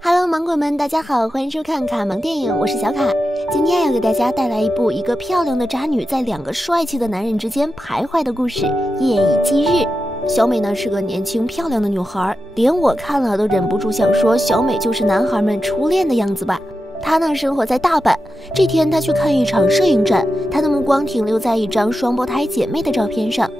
Hello，芒果们，大家好，欢迎收看卡芒电影，我是小卡。今天要给大家带来一部一个漂亮的渣女在两个帅气的男人之间徘徊的故事——夜以继日。小美呢是个年轻漂亮的女孩，连我看了都忍不住想说，小美就是男孩们初恋的样子吧。她呢生活在大阪，这天她去看一场摄影展，她的目光停留在一张双胞胎姐妹的照片上。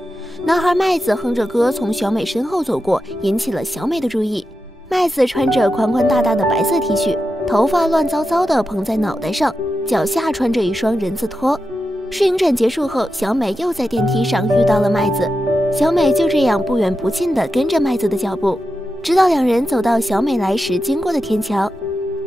男孩麦子哼着歌从小美身后走过，引起了小美的注意。麦子穿着宽宽大大的白色 T 恤，头发乱糟糟的蓬在脑袋上，脚下穿着一双人字拖。摄影展结束后，小美又在电梯上遇到了麦子。小美就这样不远不近地跟着麦子的脚步，直到两人走到小美来时经过的天桥。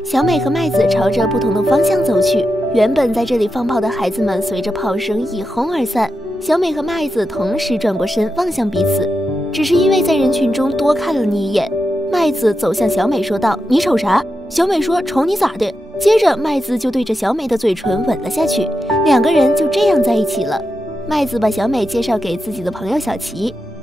小美和麦子朝着不同的方向走去。原本在这里放炮的孩子们随着炮声一哄而散。小美和麦子同时转过身望向彼此，只是因为在人群中多看了你一眼。麦子走向小美，说道：“你瞅啥？”小美说：“瞅你咋的？”接着，麦子就对着小美的嘴唇吻了下去，两个人就这样在一起了。麦子把小美介绍给自己的朋友小琪，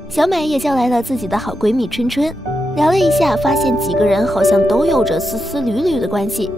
小美也叫来了自己的好闺蜜春春，聊了一下，发现几个人好像都有着丝丝缕缕的关系。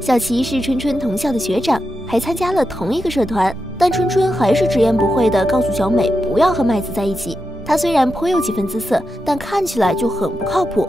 小琪是春春同校的学长，还参加了同一个社团，但春春还是直言不讳地告诉小美不要和麦子在一起。她虽然颇有几分姿色，但看起来就很不靠谱。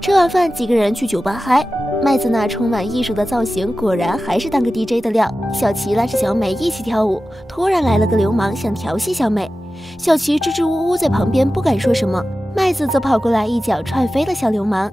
吃完饭，几个人去酒吧嗨。麦子那充满艺术的造型，果然还是当个 DJ 的料。小齐拉着小美一起跳舞，突然来了个流氓想调戏小美，小齐支支吾吾在旁边不敢说什么。麦子则跑过来一脚踹飞了小流氓。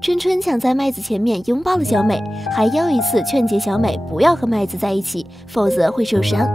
春春抢在麦子前面拥抱了小美，还又一次劝解小美不要和麦子在一起，否则会受伤。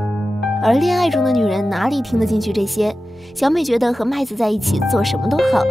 而恋爱中的女人哪里听得进去这些？小美觉得和麦子在一起做什么都好。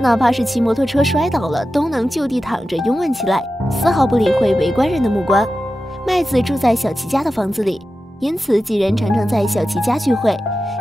哪怕是骑摩托车摔倒了，都能就地躺着拥吻起来，丝毫不理会围观人的目光。麦子住在小齐家的房子里，因此几人常常在小齐家聚会。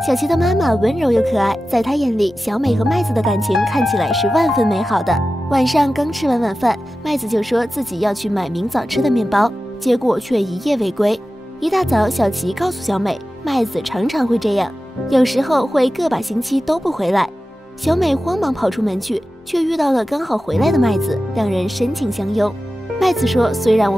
小齐的妈妈温柔又可爱，在她眼里，小美和麦子的感情看起来是万分美好的。晚上刚吃完晚饭，麦子就说自己要去买明早吃的面包，结果却一夜未归。一大早，小齐告诉小美，麦子常常会这样，有时候会个把星期都不回来。小美慌忙跑出门去，却遇到了刚好回来的麦子，两人深情相拥。麦子说：“虽然我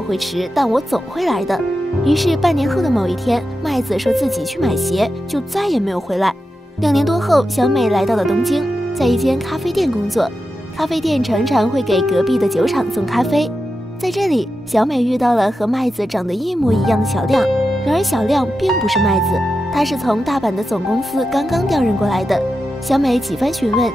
会迟，但我总会来的。”于是半年后的某一天，麦子说自己去买鞋，就再也没有回来。两年多后，小美来到了东京，在一间咖啡店工作。咖啡店常常会给隔壁的酒厂送咖啡，在这里，小美遇到了和麦子长得一模一样的小亮。然而，小亮并不是麦子，他是从大阪的总公司刚刚调任过来的。小美几番询问，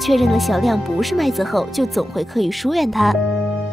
确认了小亮不是麦子后，就总会刻意疏远他。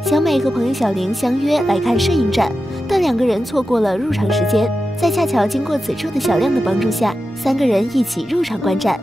小美和朋友小玲相约来看摄影展，但两个人错过了入场时间。在恰巧经过此处的小亮的帮助下，三个人一起入场观展。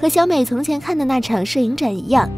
和小美从前看的那场摄影展一样，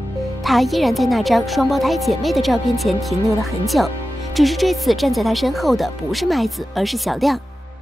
她依然在那张双胞胎姐妹的照片前停留了很久。只是这次站在她身后的不是麦子，而是小亮。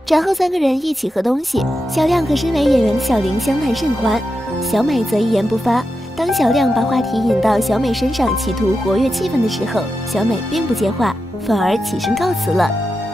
然后，三个人一起喝东西，小亮和身为演员的小玲相谈甚欢。小美则一言不发。当小亮把话题引到小美身上，企图活跃气氛的时候，小美并不接话，反而起身告辞了。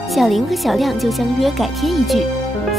小玲和小亮就相约改天一聚。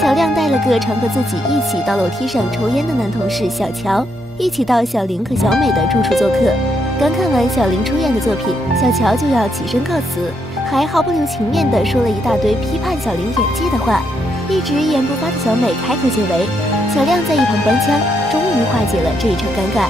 小亮带了个常和自己一起到楼梯上抽烟的男同事小乔，一起到小玲和小美的住处做客。刚看完小玲出演的作品，小乔就要起身告辞，还毫不留情面地说了一大堆批判小玲演技的话。一直一言不发的小美开口解围，小亮在一旁帮腔，终于化解了这一场尴尬。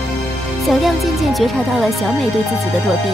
小亮渐渐觉察到了小美对自己的躲避，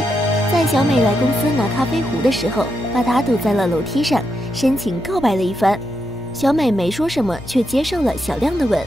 在小美来公司拿咖啡壶的时候，把她堵在了楼梯上，深情告白了一番。小美没说什么，却接受了小亮的吻。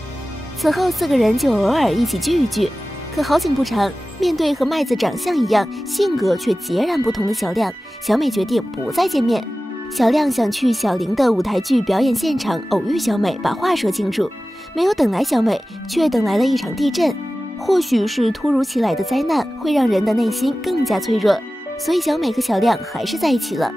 此后四个人就偶尔一起聚一聚。可好景不长，面对和麦子长相一样、性格却截然不同的小亮，小美决定不再见面。小亮想去小玲的舞台剧表演现场偶遇小美，把话说清楚。没有等来小美，却等来了一场地震。或许是突如其来的灾难会让人的内心更加脆弱，所以小美和小亮还是在一起了。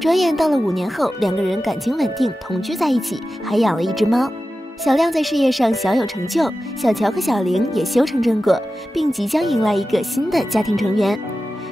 转眼到了五年后，两个人感情稳定，同居在一起，还养了一只猫。小亮在事业上小有成就，小乔和小玲也修成正果，并即将迎来一个新的家庭成员。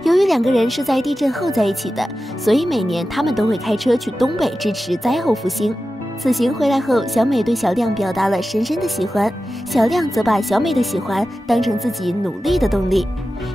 由于两个人是在地震后在一起的，所以每年他们都会开车去东北支持灾后复兴。此行回来后，小美对小亮表达了深深的喜欢，小亮则把小美的喜欢当成自己努力的动力，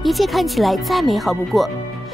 一切看起来再美好不过。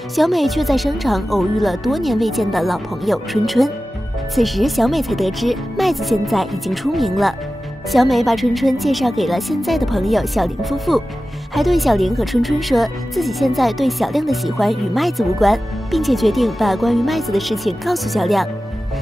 小美却在商场偶遇了多年未见的老朋友春春，此时小美才得知麦子现在已经出名了。小美把春春介绍给了现在的朋友小玲夫妇，还对小玲和春春说自己现在对小亮的喜欢与麦子无关，并且决定把关于麦子的事情告诉小亮。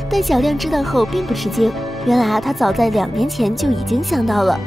但小亮知道后并不吃惊，原来，他早在两年前就已经想到了。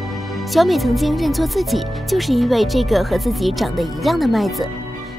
小美曾经认错自己，就是因为这个和自己长得一样的麦子。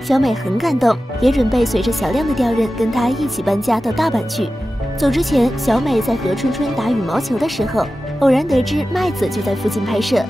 小美很感动，也准备随着小亮的调任跟他一起搬家到大阪去。走之前，小美在和春春打羽毛球的时候，偶然得知麦子就在附近拍摄。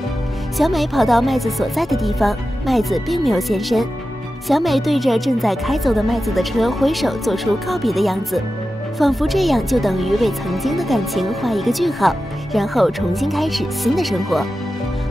小美跑到麦子所在的地方，麦子并没有现身。小美对着正在开走的麦子的车挥手，做出告别的样子。仿佛这样就等于为曾经的感情画一个句号，然后重新开始新的生活。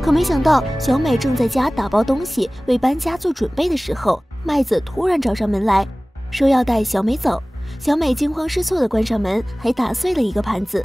可没想到，小美正在家打包东西，为搬家做准备的时候，麦子突然找上门来说要带小美走。小美惊慌失措地关上门，还打碎了一个盘子。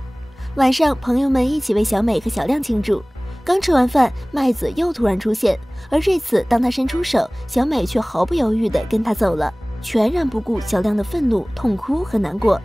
晚上，朋友们一起为小美和小亮庆祝。刚吃完饭，麦子又突然出现，而这次当他伸出手，小美却毫不犹豫地跟他走了，全然不顾小亮的愤怒、痛哭和难过。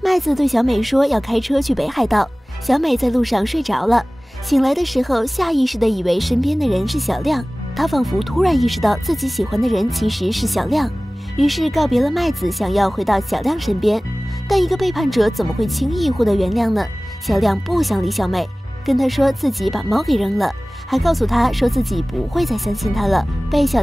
麦子对小美说要开车去北海道，小美在路上睡着了，醒来的时候下意识的以为身边的人是小亮，她仿佛突然意识到自己喜欢的人其实是小亮，于是告别了麦子，想要回到小亮身边。但一个背叛者怎么会轻易获得原谅呢？小亮不想理小美，跟她说自己把猫给扔了，还告诉她说自己不会再相信他了。被小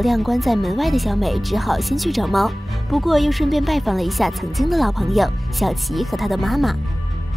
亮关在门外的小美只好先去找猫。不过又顺便拜访了一下曾经的老朋友小琪和他的妈妈。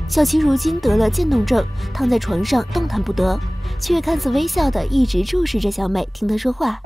小琪如今得了渐冻症，躺在床上动弹不得，却看似微笑的一直注视着小美，听她说话。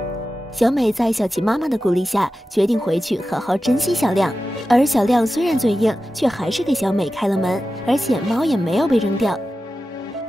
小美在小琪妈妈的鼓励下，决定回去好好珍惜小亮。而小亮虽然嘴硬，却还是给小美开了门，而且猫也没有被扔掉。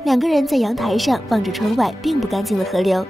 两个人在阳台上望着窗外并不干净的河流。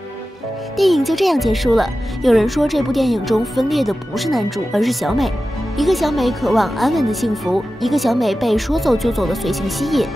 电影就这样结束了。有人说，这部电影中分裂的不是男主，而是小美。一个小美渴望安稳的幸福，一个小美被说走就走的随性吸引。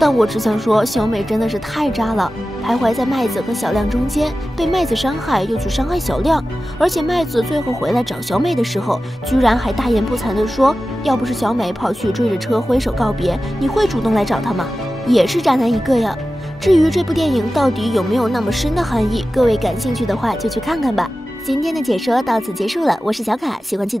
但我只想说，小美真的是太渣了，徘徊在麦子和小亮中间，被麦子伤害，又去伤害小亮。而且麦子最后回来找小美的时候，居然还大言不惭地说，要不是小美跑去追着车挥手告别，你会主动来找她吗？也是渣男一个呀。至于这部电影到底有没有那么深的含义，各位感兴趣的话就去看看吧。今天的解说到此结束了，我是小卡，喜欢记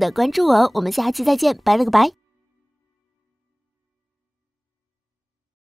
得关注我哦，我们下期再见，拜了个拜。